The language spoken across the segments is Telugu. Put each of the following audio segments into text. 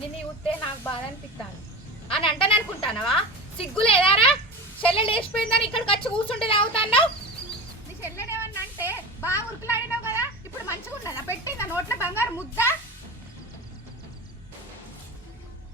నిన్ను చూస్తే నాకు బాధ అనిపిస్తాను. అని అంటాను అనుకుంటానవా? సిగ్గు లేదారా? చెల్లెలు లేచిపోయిందని ఇక్కడికి వచ్చి కూర్చుంటే తాగుతాను నీ చెల్లెలు ఏమన్నా అంటే బాగా ఉరుకులాడినావు కదా? ఇప్పుడు మంచిగా ఉన్నదా? పెట్టిందా? నోట్ల బంగారు ముద్ద?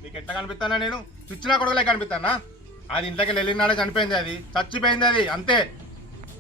నీకు ఎట్లా కనిపిస్తానా నేను? చుచ్చినా కొడుకులే కనిపిస్తానా? అది ఇంట్లోకి వెళ్ళినాడే చనిపోయింది అది. చచ్చిపోయింది అది అంతే.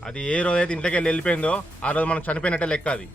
అది ఏ రోజు అయితే ఇంట్లోకి వెళ్ళి వెళ్ళిపోయిందో ఆ రోజు మనం చనిపోయినట్టే లెక్క అది.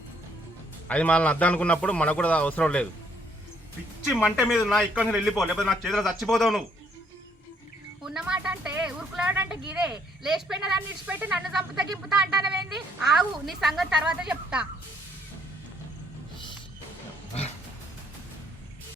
అది మనల్ని అర్థం అనుకున్నప్పుడు మనకు కూడా అవసరం లేదు. పిచ్చి మంట మీద నా ఇక్కడ నుంచి వెళ్ళిపో లేకపోతే నా చేతిలో చచ్చిపోతావు నువ్వు. ఉన్నమాట అంటే ఉరుకులాడంటే గిదే. లేచిపోయిన దాన్ని విడిచిపెట్టి నన్ను చంపుతా గింపుతా అంటానవేంది ఆవు నీ సంగతి తర్వాత చెప్తా.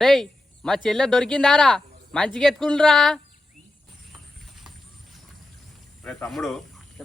రేయ్ మా చెల్లె దొరికిందారా? మంచిగా ఎత్తుకుండ్రా. రే తమ్ముడు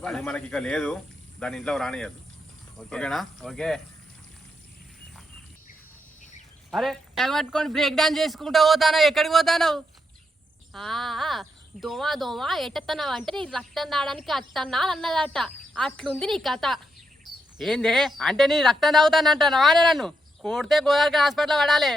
అది మనకి ఇక లేదు. దాని ఇంట్లో రానియద్దు ఓకేనా? ఓకే. అరే పట్టుకొని బ్రేక్ డాన్స్ చేసుకుంటా పోతాను ఎక్కడికి పోతాను? ఆ దోమ దోమ ఎట్టత్తన్నావు అంటే నీ రక్తం దాడానికి అత్తన్నా అన్నదట. అట్లుంది నీ కథ. ఏంది? అంటే నీ రక్తం తాగుతానంటావా నన్ను? కొడితే గోదావరికి హాస్పిటల్ పడాలి.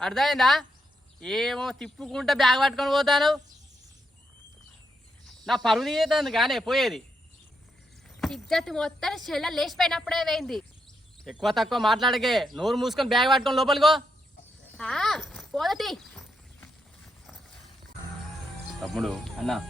అర్థమైందా? ఏమో తిప్పుకుంటా బ్యాగ్ పట్టుకొని పోతాను. నా పరువు తీయేతుంది కానీ పోయేది. ఇజ్జత్ మొత్తం చెల్ల లేచిపోయినప్పుడే పోయింది ఎక్కువ తక్కువ మాట్లాడకే నోరు మూసుకొని బ్యాగ్ పట్టుకొని లోపలికో పోదటి తమ్ముడు అన్నా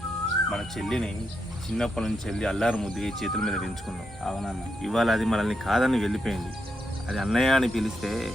మన చెల్లిని చిన్నప్పటి నుంచి చెల్లి అల్లారు ముద్దుగా చేతుల మీద పెంచుకున్నాం. అవునన్నా. ఇవాళ అది మనల్ని కాదని వెళ్ళిపోయింది. అది అన్నయ్య అని పిలిస్తే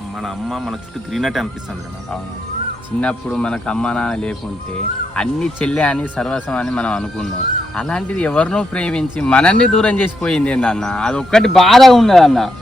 మన అమ్మ మన చుట్టూ తిరిగినట్టే అనిపిస్తుంది కదా. అవును. చిన్నప్పుడు మనకు అమ్మ నాన్న లేకుంటే అన్ని చెల్లె అని సర్వస్వం అని మనం అనుకున్నాం. అలాంటిది ఎవరినో ప్రేమించి మనల్ని దూరం చేసిపోయింది ఏందన్న? అది ఒక్కటి బాధ ఉన్నదన్న.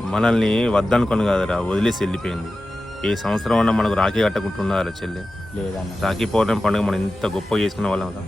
మనల్ని వద్దనుకొని కాదురా వదిలేసి వెళ్ళిపోయింది. ఏ సంవత్సరం అన్నా మనకు రాఖీ కట్టకుంటున్నారా చెల్లి? లేదన్న. రాఖీ పౌర్ణమి పండుగ మనం ఇంత గొప్పగా చేసుకునే వాళ్ళం కదా.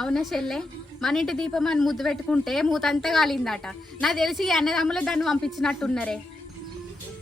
అవునా చెల్లె? మన ఇంటి దీపం అని ముద్దు పెట్టుకుంటే మూతంతా కాలిందట. నాకు తెలిసి ఈ అన్నదమ్ములు దాన్ని పంపించినట్టున్నారే.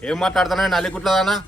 ఏం మాట్లాడుతున్నావు? నల్లికుట్లదానా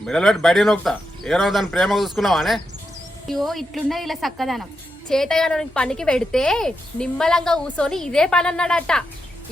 మెడలు పెట్టి బయట నొక్కుతా. ఏ రోజు దాన్ని ప్రేమ చూసుకున్నావానే? అయ్యో ఇట్లున్నది ఇలా చక్కదనం చేతగానికి పనికి పెడితే నిమ్మలంగా కూసోని ఇదే పని అన్నాడట.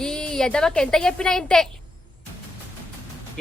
ఈ ఎదవకి ఎంత చెప్పినా ఇంతే.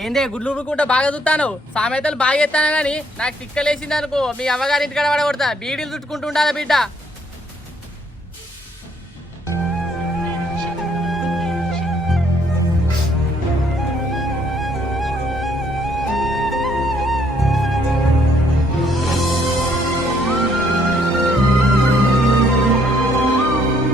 ఏందే గుడ్లు ఊరుకుంటా బాగా చూస్తాను సామెతలు బాగా ఎత్తాను కానీ నాకు తిక్కలేసింది అనుకో మీ అవ్వగారి ఇంటికాడ పడగొడతా. బీడీలు చుట్టుకుంటూ ఉండాలి బిడ్డ.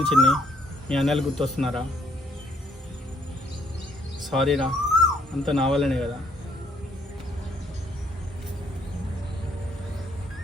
ఏమైంది చిన్ని మీ అన్నలు గుర్తొస్తున్నారా? సారీరా అంత నా వల్లనే కదా.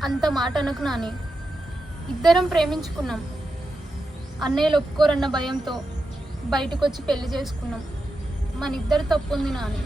అంత మాట అనకు నాని. ఇద్దరం ప్రేమించుకున్నాం. అన్నయ్యలు ఒప్పుకోరన్న భయంతో బయటకు వచ్చి పెళ్ళి చేసుకున్నాం. మన ఇద్దరు తప్పుంది నాని.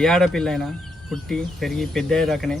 ఏ ఆడపిల్లైనా పుట్టి పెరిగి పెద్ద అయ్యేదాకనే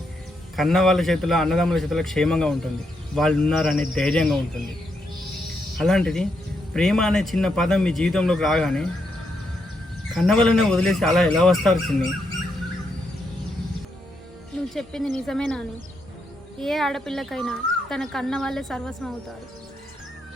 కన్న వాళ్ళ చేతిలో అన్నదమ్ముల చేతిలో క్షేమంగా ఉంటుంది. వాళ్ళు ఉన్నారనే ధైర్యంగా ఉంటుంది. అలాంటిది ప్రేమ అనే చిన్న పదం మీ జీవితంలోకి రాగానే కన్న వదిలేసి అలా ఎలా వస్తారు చిన్ని? నువ్వు చెప్పింది నిజమే నాని. ఏ ఆడపిల్లకైనా తన కన్న వాళ్ళే సర్వస్వం అవుతారు.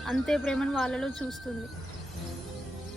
అంతే ప్రేమను వాళ్ళలో చూస్తుంది.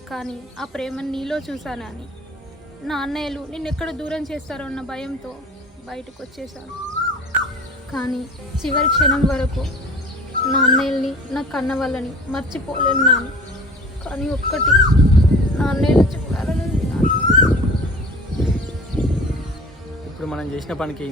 కానీ ఆ ప్రేమను నీలో చూశాను అని నా అన్నయ్యలు నిన్నెక్కడ దూరం చేస్తారో అన్న భయంతో బయటకు వచ్చేసాను కానీ చివరి క్షణం వరకు నా అన్నయ్యల్ని నా కన్న వాళ్ళని మర్చిపోలేను నాని. కానీ ఒక్కటి నా అన్నయ్యలు చూడాలని. ఇప్పుడు మనం చేసిన పనికి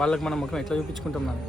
వాళ్ళకి మన ముఖం ఎట్లా చూపించుకుంటాం నాన్న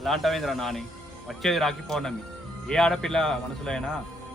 అలాంటవేంద్ర నాని? వచ్చేది రాఖీ పౌర్ణమి. ఏ ఆడపిల్ల మనసులో అయినా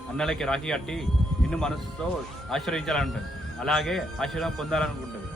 అన్నలకి రాఖీ కట్టి నిన్ను మనసుతో ఆశీర్వదించాలంటుంది అలాగే ఆశీర్వాదం పొందాలనుకుంటుంది.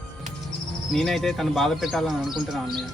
నేనైతే తను బాధ పెట్టాలని అనుకుంటున్నాను అన్నయ్య.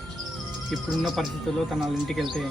ఇప్పుడున్న పరిస్థితుల్లో తన వాళ్ళ ఇంటికి వెళ్తే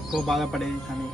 ఎక్కువ బాధపడేది కానీ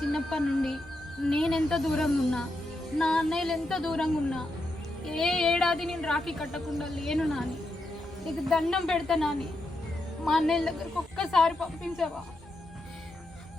చిన్నప్పటి నుండి నేనెంత దూరంగా ఉన్నా నా అన్నయ్యలు ఎంత దూరంగా ఉన్నా ఏ ఏడాది నేను రాఖీ కట్టకుండా లేను నాని. నీకు దండం పెడతా నాని. మా అన్నయ్య దగ్గరకు ఒక్కసారి పంపించవా?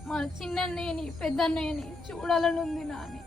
మా చిన్నన్నయ్యని పెద్దన్నయ్యని చూడాలని ఉంది నాని.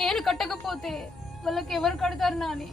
నేను కట్టకపోతే వాళ్ళకి ఎవరు కడతారు నాని?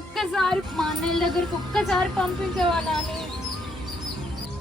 ఒక్కసారి మా అన్నయ్య దగ్గరకు ఒక్కసారి పంపించవా నాని?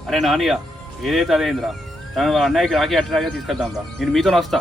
అరే నానియా ఏదైతే అదేంద్రా తను వాళ్ళ అన్నయ్యకి రాఖీ అట్టరాగా తీసుకెళ్తాం రా. నేను మీతో వస్తా.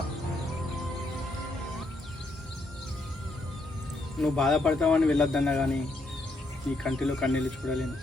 నువ్వు బాధపడతావని వెళ్ళొద్దన్నా కానీ నీ కంటిలో కన్నీళ్ళు చూడలేను.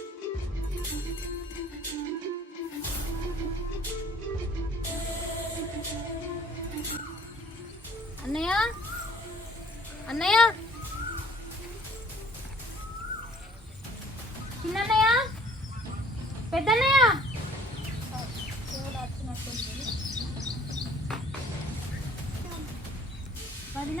వదిన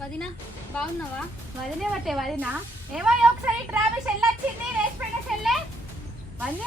వదిన బాగున్నావా? బట్టే వదిన. ఏమో ఒకసారి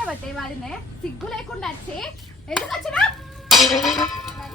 బట్టే వదిలే సిగ్గు లేకుండా వచ్చి. ఎందుకు వచ్చినా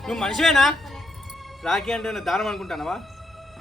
నువ్వు మనిషివేనా? రాఖీ అంటే నేను దారం అనుకుంటానవా?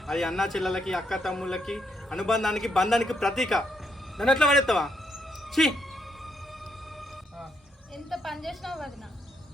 అది అన్న చెల్లెలకి అక్క తమ్ముళ్ళకి అనుబంధానికి బంధానికి ప్రతీక. నన్ను ఎట్లా పడేస్తావా ఛీ! ఎంత పని చేసినావు వదిన?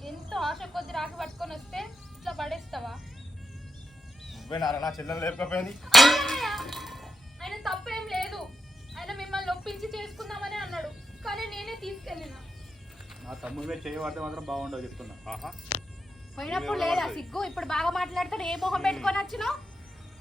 ఎంతో ఆశ కొద్ది రాకి పట్టుకొని వస్తే ఇట్లా పడేస్తావా? నువ్వేనారా నా చెల్లెలు లేకపోయింది ఆయన తప్పేం లేదు. ఆయన మిమ్మల్ని ఒప్పించి చేసుకుందామని అన్నాడు. కానీ నేనే తీసుకెళ్ళిన. నా తమ్ముడు మీద చేయబడితే మాత్రం బాగుండదు చెప్తున్నా. ఆహా. పోయినప్పుడు లేదా సిగ్గు? ఇప్పుడు బాగా మాట్లాడతాడు ఏ మొహం పెట్టుకొని వచ్చినావు?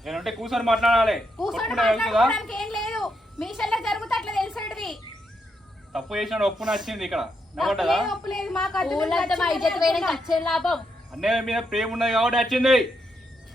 నేనంటే కూర్చొని మాట్లాడాలి. కూర్చొని వెళ్తుందా మాట్లాడుకోవడానికి ఏం లేదు. మీ తప్పు చేసిన ఒప్పు నచ్చింది ఇక్కడ. నవ్వటదా తప్పులేదు, ఒప్పులేదు మాకు అర్థం ఊళ్ళంతా మా ఇజ్జత్ వేయడానికి వచ్చే లాభం. అన్నయ్య మీద ప్రేమ ఉన్నది కాబట్టి వచ్చింది.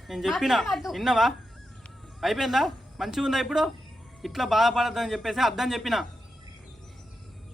నేను చెప్పినా. విన్నావా? అయిపోయిందా? మంచిగా ఉందా ఇప్పుడు? ఇట్లా బాధపడద్దని చెప్పేసి అద్దని చెప్పిన.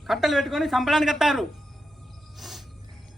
కట్టలు పెట్టుకొని చంపడానికి వస్తారు.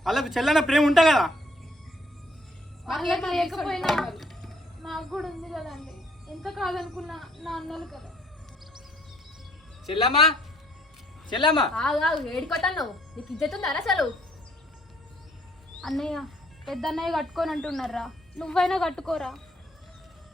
వాళ్ళకు చెల్లన ప్రేమ ఉంటా కదా? వాళ్ళకి లేకపోయినా నాకు కూడా ఉంది కదండి. ఎంత కాదనుకున్నా నా అన్నలు కదా. చెల్లమ్మా చెల్లమ్మా. ఏడికొట్టాను నీకు ఉందా అసలు? అన్నయ్య పెద్దన్నయ్య కట్టుకొని అంటున్నారా? నువ్వైనా కట్టుకోరా?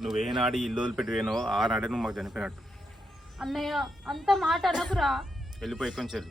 నువ్వేనాడు ఇల్లు వదిలిపెట్టి ఆనాడే నువ్వు మాకు చనిపోయినట్టు. అన్నయ్య అంత మాట అనకురా? వెళ్ళిపోయి కొంచెం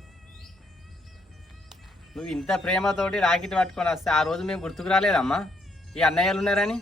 నువ్వు ఇంత ప్రేమతోటి రాకెట్ పట్టుకొని వస్తే ఆ రోజు మేము గుర్తుకు రాలేదమ్మా? ఈ అన్నయ్యలు ఉన్నారని?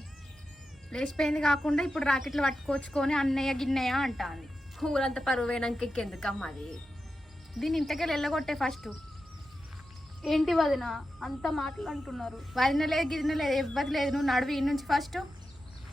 లేచిపోయింది కాకుండా ఇప్పుడు రాకెట్లు పట్టుకోవచ్చుకొని అన్నయ్య గిన్నయ్య అంటాంది. ఊరంతా పరువు వేయడానికి ఇంకెందుకమ్మా అది? దీన్ని ఇంతకెళ్ళి వెళ్ళగొట్టే ఫస్ట్ ఏంటి వదిన? అంత మాటలు అంటున్నారు. వదిన లేదు గిదిన లేదు ఇవ్వదు లేదు. నువ్వు నడువు ఈ నుంచి ఫస్ట్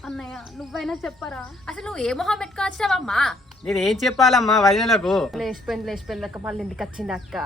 అన్నయ్య నువ్వైనా చెప్పరా? అసలు నువ్వు ఏ మొహం పెట్టుకొని వచ్చినావమ్మా నేను ఏం చెప్పాలమ్మా వదినలకు? లేచిపోయింది లేచిపోయింది అక్క మళ్ళీ ఇంటికి వచ్చింది అక్క?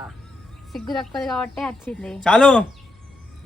సిగ్గు తక్కువది కాబట్టి వచ్చింది. చాలు.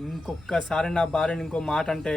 ఇంకొకసారి నా భార్యని ఇంకో మాట అంటే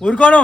ఊరుకోను.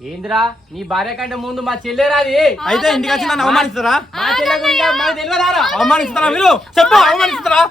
ఏందిరా? నీ భార్య కంటే ముందు మా చెల్లెరాది అయితే ఇంటికి వచ్చి నన్ను అవమానిస్తారా? మా చెల్లె గురించి మాకు తెలియదారా? అవమానిస్తారా మీరు? చెప్పు అవమానిస్తారా?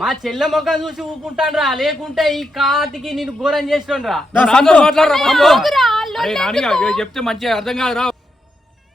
మా చెల్లె ముఖం చూసి ఊపుకుంటాను లేకుంటే ఈ కాటికి నేను ఘోరం చేస్తుండ్రా నా నాతో సంతో. మాట్లాడరా బాబు. అరే నానిగా ఇవి చెప్తే మంచిగా అర్థం కాదురా.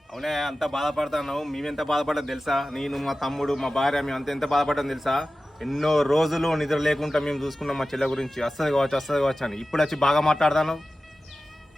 అవునే అంత బాధపడతాను మేమెంత బాధపడ్డం తెలుసా? నేను మా తమ్ముడు మా భార్య మేము అంత ఎంత బాధపడ్డం తెలుసా? ఎన్నో రోజులు నిద్ర లేకుండా మేము చూసుకున్నాం మా చెల్లె గురించి. వస్తుంది కావచ్చు వస్తుంది కావచ్చు అని. ఇప్పుడు వచ్చి బాగా మాట్లాడతాను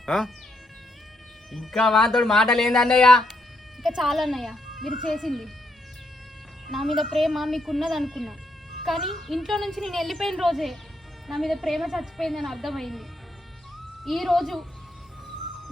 ఆ? ఇంకా వాంతో మాటలు ఏందన్నయ్య ఇంకా చాలా అన్నయ్య మీరు చేసింది. నా మీద ప్రేమ మీకున్నది అనుకున్నా కానీ ఇంట్లో నుంచి నేను వెళ్ళిపోయిన రోజే నా మీద ప్రేమ చచ్చిపోయిందని అర్థమైంది. ఈ రోజు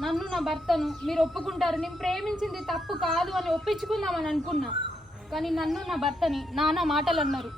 నన్ను నా భర్తను మీరు ఒప్పుకుంటారు. నేను ప్రేమించింది తప్పు కాదు అని ఒప్పించుకుందామని అనుకున్నా. కానీ నన్ను నా భర్తని నానా మాటలు అన్నారు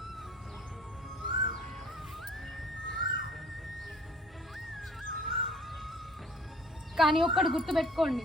కానీ ఒక్కడు గుర్తుపెట్టుకోండి.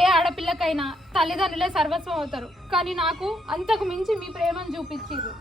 ఏ ఆడపిల్లకైనా తల్లిదండ్రులే సర్వస్వం అవుతారు. కానీ నాకు అంతకు మించి మీ ప్రేమను చూపించారు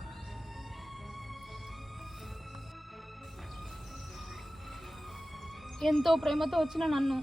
ఎంతో ప్రేమతో వచ్చిన నన్ను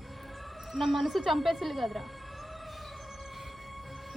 నా మనసు చంపేసిల్లు కదరా.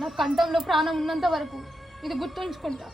నా కంఠంలో ప్రాణం ఉన్నంత వరకు ఇది గుర్తుంచుకుంటా.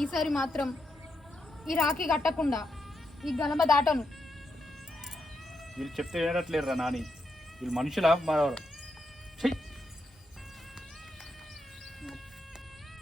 ఈసారి మాత్రం ఈ రాఖీ కట్టకుండా ఈ గణప దాటను. వీళ్ళు చెప్తే వినట్లేరురా నాని. వీళ్ళు మనుషులా? మరొకరు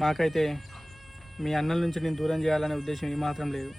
మాకైతే మీ అన్నల నుంచి నేను దూరం చేయాలనే ఉద్దేశం ఏమాత్రం లేదు.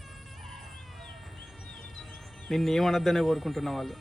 నిన్ను ఏమనొద్దనే కోరుకుంటున్న వాళ్ళు.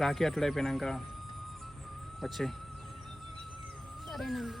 రాఖీ అట్టుడైపోయినాక వచ్చే సరేనండి.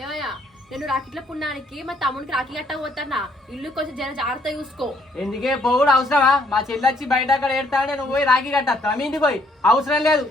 ఏమయ్యా? నేను రాకిట్ల పుణ్యానికి మా తమ్ముడికి రాఖీ కట్ట పోతానా? ఇల్లు కొంచెం జర జాగ్రత్త చూసుకో. ఎందుకే పోవుడు అవసరమా? మా చెల్లి వచ్చి బయట అక్కడ ఏడతాడే నువ్వు పోయి రాఖీ కట్టా మీ ఇంటికి పోయి. అవసరం లేదు.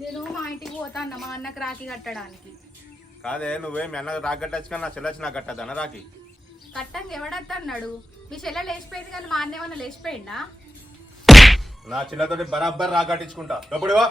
నేను మా ఇంటికి పోతాను మా అన్నకు రాఖీ కట్టడానికి. కాదే నువ్వే మీ అన్న రాకి కట్టచ్చు కానీ నా చెల్లెచ్చి నాకు కట్టద్దు? అన్న రాకి కట్టంగా ఎవడద్దన్నాడు మీ చెల్లె లేచిపోయింది కానీ మా అన్న ఏమన్నా లేచిపోయిందా నా చిన్నతోటి బరాబర్ రాకి డబ్బుడివా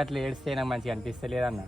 అట్లా ఏడిస్తే నాకు మంచిగా అనిపిస్తలేదన్న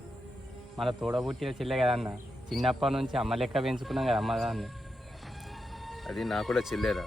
మన తోడబుట్టిన చెల్లె కదన్న చిన్నప్పటి నుంచి అమ్మ లెక్క పెంచుకున్నాం కదా అమ్మ దాన్ని. అది నాకు కూడా చెల్లేరా.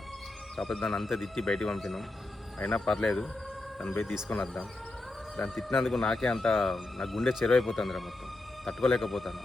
కాకపోతే దాన్ని అంతా తిట్టి బయటికి పంపినాం. అయినా పర్లేదు. దాన్ని పోయి తీసుకొని వద్దాం. దాన్ని తిట్టినందుకు నాకే అంత నా గుండె చెరువైపోతుంది రా మొత్తం. తట్టుకోలేకపోతాను.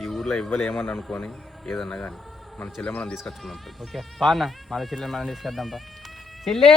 ఈ ఊర్లో ఇవ్వలే ఏమని అనుకొని ఏదన్నా కానీ మన చెల్లె మనం తీసుకొచ్చుకున్నాం. ఓకే పా అన్న. మన చెల్లెని మనం తీసుకొద్దాం పా. చెల్లె!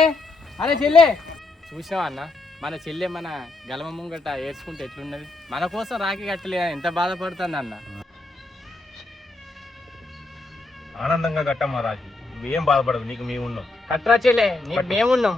అరే చెల్లె! చూసినావా అన్న? మన చెల్లె మన గలమ ముంగట ఏడ్చుకుంటే ఎట్లున్నది? మన కోసం రాఖీ కట్టలే ఎంత బాధపడుతుంది అన్న? ఆనందంగా కట్టమ్మా రాజు నువ్వేం బాధపడదు నీకు మేము ఉన్నాం కట్రా చెల్లె నీకు మేమున్నాం.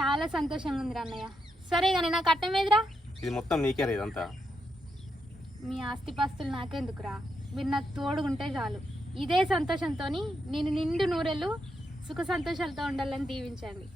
చాలా సంతోషంగా ఉంది అన్నయ్య సరే కానీ నాకు కట్టం ఏదిరా ఇది మొత్తం నీకేరా ఇదంతా. మీ ఆస్తిపాస్తులు నాకెందుకురా? మీరు నాకు తోడుగుంటే చాలు. ఇదే సంతోషంతో నేను నిండు నూరెళ్ళు సుఖ సంతోషాలతో ఉండాలని దీవించండి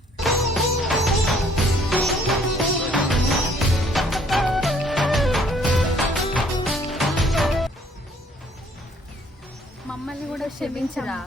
మమ్మల్ని కూడా క్షమించరా?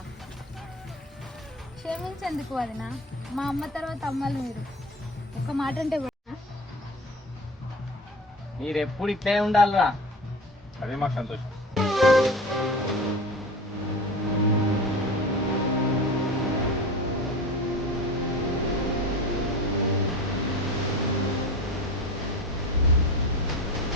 క్షమించేందుకు వదిన. మా అమ్మ తర్వాత అమ్మలు మీరు. ఒక మాట అంటే మీరు ఎప్పుడు ఇట్లే ఉండాలిరా. అదే మాకు సంతోషం.